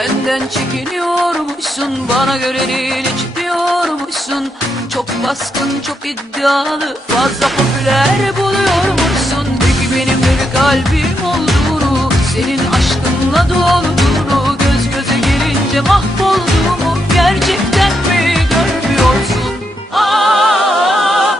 benden çekiniyormuşsun Bana göre değil hiç diyormuşsun Çok baskın çok iddialı Fazla popüler buluyormuşsun Peki benim de bir kalbim olduğunu Senin aşkınla dolduğunu Göz göze gelince mahvolduğumu Gerçekten mi görmüyorsun? Aa!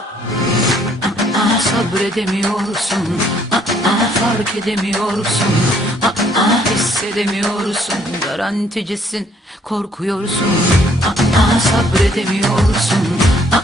Aa, sabredemiyorsun Aa, fark edemiyorsun. Aa, hissedemiyorsun. Garanticisin korkuyorsun. Aa, sabredemiyorsun. Aa,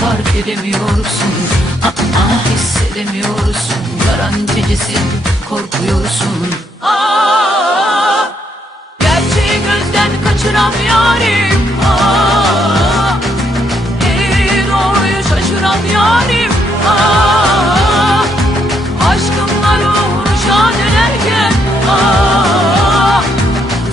fark edemiyorsun. Aa, hissedemiyorsun. Garanticisin korkuyorsun. Aa,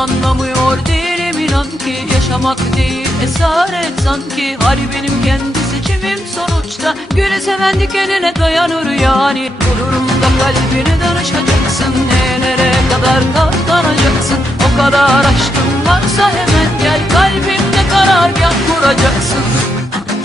anlamıyor değilim inan ki Yaşamak değil. Esaret sanki Hali benim kendi seçimim sonuçta. Güle seven dikenine dayanır yani. Bu durumda kalbini danışacaksın Neye nereye kadar katlanacaksın? O kadar aşkın varsa hemen gel Kalbimde karargah kuracaksın.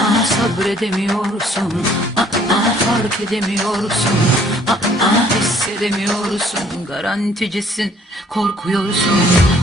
Aa, sabredemiyorsun. Aa, fark edemiyorsun. Aa, hissedemiyorsun. Garanticisin korkuyorsun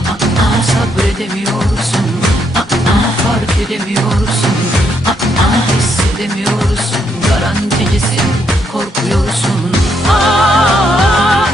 Aa, sabredemiyorsun. Aa, fark edemiyorsun. Aa, hissedemiyorsun. Garanticisin korkuyorsun. Aa,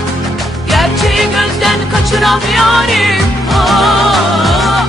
gerçeği gözden kaçıran yarim Aa,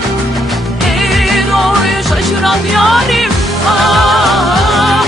eğri doğruyu şaşıran yarim ah,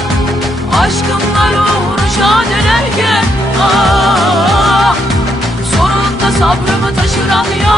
Aşkımla uğraşan ederken ah, Sonunda sabrımı taşıran yarim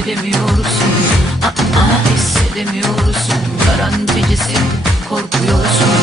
fark edemiyorsun Aa, hissedemiyorsun. Garanticisin korkuyorsun.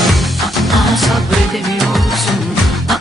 Aa, sabredemiyorsun. Aa,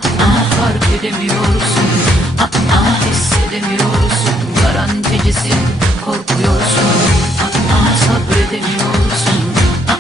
fark edemiyorsun. Aa, hissedemiyorsun. Garanticisin korkuyorsun. Aa, sabredemiyorsun. Aa,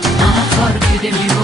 fark edemiyorsun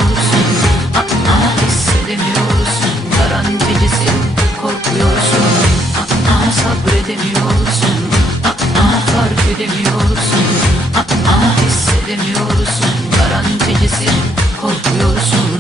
Aa, hissedemiyorsun Garanticisin korkuyorsun